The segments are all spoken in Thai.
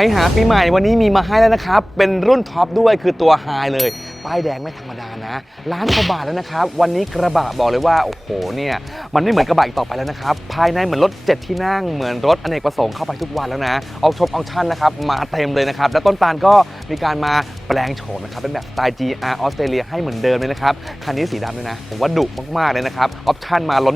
รหาปีใหม่วันนี้มีมาให้แล้วนะครับ เป็นรุ่นท็อปด้วยคือตัวไฮเลย ป้ายแดงไม่ธรรมดานะ ล้านกว่าบาทแล้วนะครับ วันนี้กระบะบอกเลยว่า โอ้โห เนี่ย มันไม่เหมือนกระบะอีกต่อไปแล้วนะครับ ภายในเหมือนรถ 7 ที่นั่ง เหมือนรถอเนกประสงค์เข้าไปทุกวันแล้วนะออกชมออกชั่นนะครับ มาเต็มเลยนะครับ และต้นตาลก็มีการมาแปลงโฉมนะครับ เป็นแบบสไตล์ GR ออสเตรเลียให้เหมือนเดิมเลยนะครับ คันนี้สีดำเลยนะ ผมว่าดุมากๆเลยนะครับ ออปชั่นมาล้น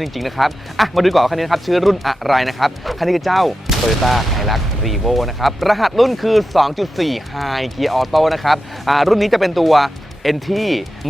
จริงๆนะครับ อะ มาดูก่อนว่าคันนี้นะครับ ชื่อรุ่นอะไรนะครับ คันนี้คือเจ้า Toyota Hilux Revo นะครับ รหัสรุ่นคือ 2.4 High Gear Auto นะครับรุ่นนี้จะเป็นตัว n t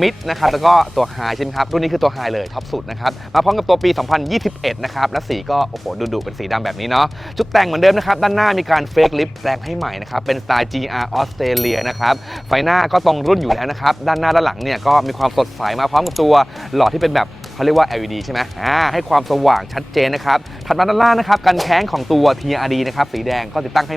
Mid นะครับแล้วก็ตัว Hi ใช่ไหมครับ รุ่นนี้คือตัว Hi เลยท็อปสุดนะครับ มาพร้อมกับตัวปี 2021 นะครับ และสีก็ โอ้โห ดุๆเป็นสีดำแบบนี้เนาะชุดแต่งเหมือนเดิมนะครับ ด้านหน้ามีการเฟกลิฟแปลงให้ใหม่นะครับ เป็นสไตล์ GR ออสเตรเลียนะครับ ไฟหน้าก็ตรงรุ่นอยู่แล้วนะครับ ด้านหน้าด้านหลังเนี่ยก็มีความสดใสมาพร้อมกับตัวหลอดที่เป็นแบบ เขาเรียกว่า LED ใช่ไหมอ่าให้ความสว่างชัดเจนนะครับ ถัดมาด้านล่างนะครับกันแข้งของตัว TRD นะครับสีแดงก็ติดตั้งให้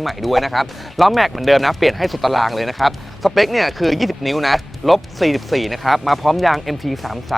ใหม่ด้วยนะครับล้อแม็กเหมือนเดิมนะเปลี่ยนให้สุดตารางเลยนะครับ สเปคเนี่ยคือ 20 นิ้วนะลบ 44 นะครับ มาพร้อมยาง MT33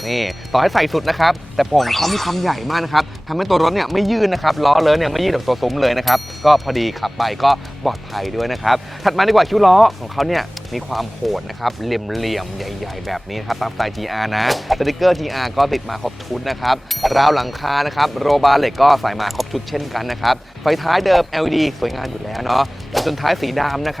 นี่ต่อให้ใส่สุดนะครับ แต่โป่งเขามีความใหญ่มากนะครับทำให้ตัวรถเนี่ยไม่ยืดนะครับล้อเลยเนี่ยไม่ยืดแบบตัวซุ้มเลยนะครับ ก็พอดีขับไปก็ปลอดภัยด้วยนะครับ ถัดมาดีกว่าคิ้วล้อของเขาเนี่ยมีความโหดนะครับเหลี่ยมๆ ใหญ่ ๆ แบบนี้นะครับตามสไตล์ GR นะสติกเกอร์ GR ก็ติดมาครบชุดนะครับราวหลังคานะครับโรบาร์เหล็กก็ใส่มาครบชุดเช่นกันนะครับไฟท้ายเดิม LED สวยงามอยู่แล้วเนาะ จนท้ายสีดำนะค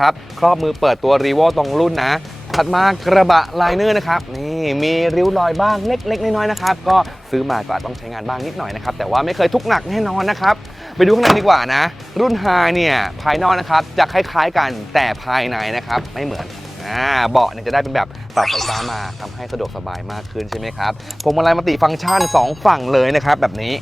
รับ ครอบมือเปิดตัว r e v o ตรงรุ่นนะ ถัดมากระบะไลเนอร์นะครับ นี่มีริ้วรอยบ้างเล็ก ๆ น้อยๆนะครับ ก็ซื้อมาก็ต้องใช้งานบ้างนิดหน่อยนะครับ แต่ว่าไม่เคยทุกหนักแน่นอนนะครับไปดูข้างในดีกว่านะ รุ่นไฮเนี่ยภายนอกนะครับจะคล้ายๆกันแต่ภายในนะครับไม่เหมือนอ่าเบาะเนี่ยจะได้เป็นแบบปรับไฟฟ้ามาทำให้สะดวกสบายมากขึ้นใช่ไหมครับพวงมาลัยมัลติฟังก์ชัน 2 ฝั่งเลยนะครับแบบนี้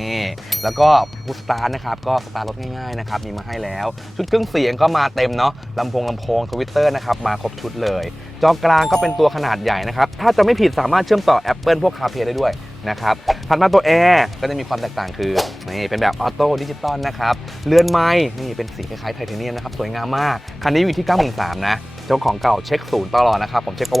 นี่แล้วก็พุชสตาร์นะครับก็สตาร์ทรถง่ายๆนะครับมีมาให้แล้ว ชุดเครื่องเสียงก็มาเต็มเนาะลำโพงลำโพงทวิตเตอร์นะครับมาครบชุดเลย จอกลางก็เป็นตัวขนาดใหญ่นะครับถ้าจะไม่ผิดสามารถเชื่อมต่อ Apple พวก CarPlay ได้ด้วยนะครับถัดมาตัวแอร์ก็จะมีความแตกต่างคือนี่เป็นแบบออโต้ดิจิตอลนะครับเรือนไม้นี่เป็นสีคล้ายๆไทเทเนียมนะครับสวยงามมาก คันนี้อยู่ที่ 93นะเจ้าของเก่าเช็คศูนย์ตลอดนะครับ ผมเช็คประ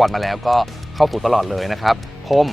วัติมาแล้วก็เข้าศูนย์ตลอดเลยนะครับพรม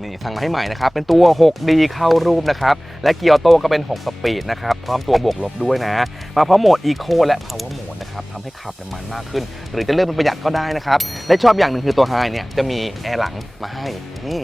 นี่สั่งมาให้ใหม่นะครับ เป็นตัว 6D เข้ารูปนะครับ และเกียร์โต้ก็เป็น 6 สปีดนะครับ พร้อมตัวบวกลบด้วยนะ มาพร้อมโหมด Eco และ Power Mode นะครับทำให้ขับเนี่ยมันมากขึ้น หรือจะเลือกเป็นประหยัดก็ได้นะครับ และชอบอย่างหนึ่งคือตัว High เนี่ยจะมีแอร์หลังมาให้นี่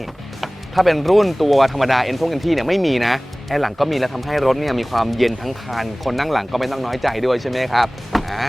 ถ้าเป็นรุ่นตัวธรรมดาเอ็นพวกเอ็นที่เนี่ยไม่มีนะแอร์หลังก็มีแล้วทำให้รถเนี่ยมีความเย็นทั้งคัน คนนั่งหลังก็ไม่ต้องน้อยใจด้วยใช่ไหมครับอ่า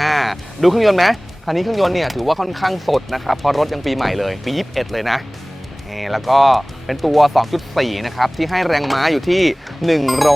ดูเครื่องยนต์ไหมคันนี้เครื่องยนต์เนี่ยถือว่าค่อนข้างสดนะครับเพราะรถยังปีใหม่เลยปี 21 เลยนะ นี่แล้วก็เป็นตัว 2.4 นะครับ ที่ให้แรงม้าอยู่ที่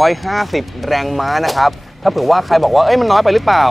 150 แรงม้านะครับ ถ้าเผื่อว่าใครบอกว่าเอ้ยมันน้อยไปหรือเปล่า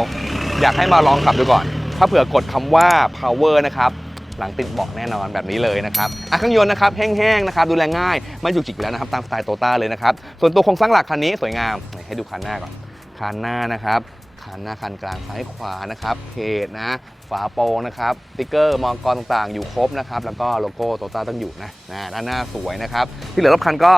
อยากให้มาลองขับดูก่อน ถ้าเผื่อกดคำว่า power นะครับหลังติดเบาะแน่นอนแบบนี้เลยนะครับอะเครื่องยนต์นะครับแห้งๆนะครับดูแลง่ายไม่จุกจิกแล้วนะครับตามสไตล์โตต้าเลยนะครับส่วนตัวโครงสร้างหลักคันนี้สวยงามให้ดูคันหน้าก่อนคันหน้านะครับ คันหน้าคันกลางซ้ายขวานะครับเพจนะ ฝาโปรงนะครับสติ๊กเกอร์มอกรต่างๆ อยู่ครบนะครับ แล้วก็โลโก้โตต้าต้องอยู่นะนะด้านหน้าสวยนะครับ ที่เหลือรอบคันก็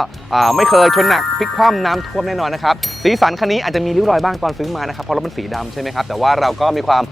ไม่เคยชนหนักพลิกคว่ำน้ำท่วมแน่นอนนะครับสีสันคันนี้อาจจะมีริ้วรอยบ้างตอนซื้อมานะครับเพราะรถมันสีดำใช่ไหมครับแต่ว่าเราก็มีความ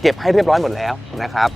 เก็บให้เรียบร้อยหมดแล้วนะครับ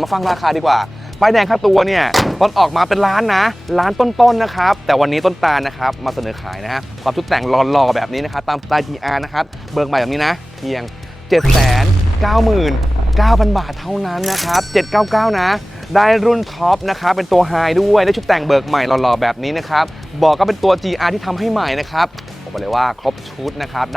มาฟังราคาดีกว่า ป้ายแดงค่าตัวเนี่ยตอนออกมาเป็นล้านนะล้านต้นๆนะครับ แต่วันนี้ต้นตาลนะครับมาเสนอขายนะฮะความชุดแต่งหล่อๆแบบนี้นะครับตามสไตล์ GR นะครับเบิกใหม่แบบนี้นะ เพียง 799,000 บาทเท่านั้นนะครับ 799 นะ ได้รุ่นท็อปนะครับเป็นตัวไฮด้วยได้ชุดแต่งเบิกใหม่หล่อๆแบบนี้นะครับบอกก็เป็นตัว GR ที่ทำให้ใหม่นะครับบอกเลยว่าครบชุดนะครับไ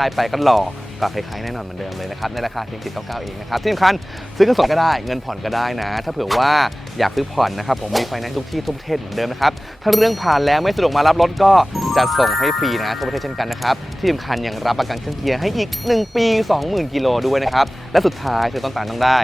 ด้ไปก็หล่อ ก็คล้ายๆแน่นอนเหมือนเดิมเลยนะครับในราคาเพียง799เองนะครับที่สำคัญซื้อเงินสดก็ได้เงินผ่อนก็ได้นะ ถ้าเผื่อว่าอยากซื้อผ่อนนะครับผมมีไฟแนนซ์ทุกที่ทุกประเทศเหมือนเดิมนะครับถ้าเรื่องผ่านแล้วไม่สะดวกมารับรถก็จะส่งให้ฟรีนะทั่วประเทศเช่นกันนะครับที่สำคัญยังรับประกันเครื่องเกียร์ให้อีก 1 ปี 20,000กิโลด้วยนะครับและสุดท้ายคือต้นตาลต้องได้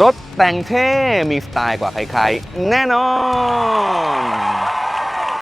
รถแต่งเท่มีสไตล์กว่าใครๆแน่นอน